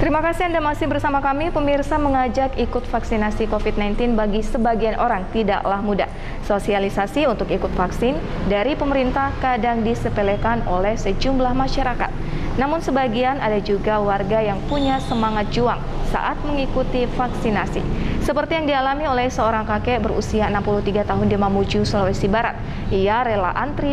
Terima kasih Anda masih bersama kami. Pemirsa mengajak ikut vaksinasi COVID-19 bagi sebagian orang tidaklah mudah. Sosialisasi untuk ikut vaksin dari pemerintah kadang disepelekan oleh sejumlah masyarakat. Namun sebagian ada juga warga yang punya semangat juang saat mengikuti vaksinasi. Seperti yang dialami oleh seorang kakek berusia 63 tahun di Mamuju, Sulawesi Barat. Ia rela antri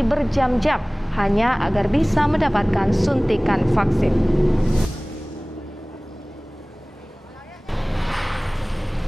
berjam-jam hanya agar bisa mendapatkan suntikan vaksin.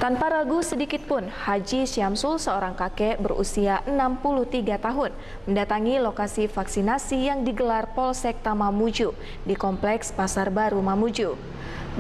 Tanpa ragu sedikit pun, Haji Syamsul seorang kakek berusia 63 tahun mendatangi lokasi vaksinasi yang digelar Polsek Tamamuju di Kompleks Pasar Baru Mamuju.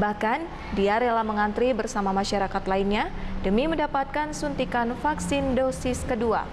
Bahkan, dia rela mengantri bersama masyarakat lainnya demi mendapatkan suntikan vaksin dosis kedua.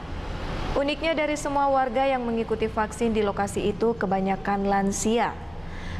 Uniknya dari semua warga yang mengikuti vaksin di lokasi itu kebanyakan lansia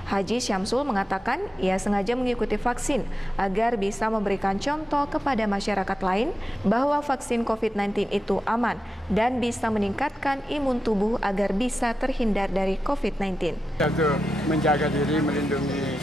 Haji Syamsul mengatakan ia sengaja mengikuti vaksin agar bisa memberikan contoh kepada masyarakat lain bahwa vaksin COVID-19 itu aman dan bisa meningkatkan imun tubuh agar bisa terhindar dari COVID-19. Untuk menjaga diri, melindungi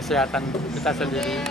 kesehatan kita sendiri.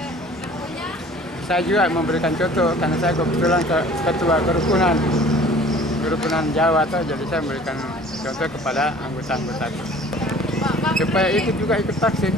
Saya juga memberikan contoh karena saya kebetulan ke ketua kerukunan kerukunan Jawa tuh, jadi saya memberikan contoh kepada anggota-anggota supaya ikut juga ikut vaksin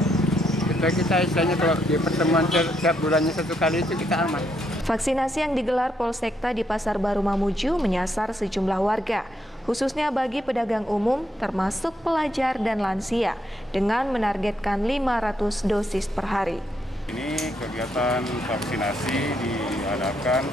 kita kita istilahnya kalau di pertemuan setiap bulannya satu kali itu kita aman. Vaksinasi yang digelar Polsekta di Pasar Baru Mamuju menyasar sejumlah warga, khususnya bagi pedagang umum termasuk pelajar dan lansia, dengan menargetkan 500 dosis per hari. Ini kegiatan vaksinasi diadakan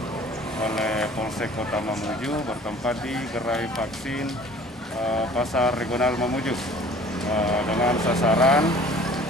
oleh Polsek Kota Mamuju bertempat di gerai vaksin uh, Pasar Regional Mamuju. Eh, dengan sasaran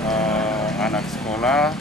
uh, anak sekolah,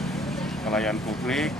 pelayan publik,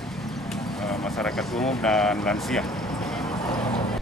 uh, masyarakat umum, dan lansia.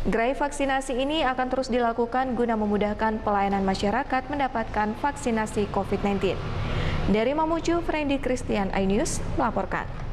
Gerai vaksinasi ini akan terus dilakukan guna memudahkan pelayanan masyarakat mendapatkan vaksinasi COVID-19. Dari Mamuju, Frendy Christian iNews melaporkan.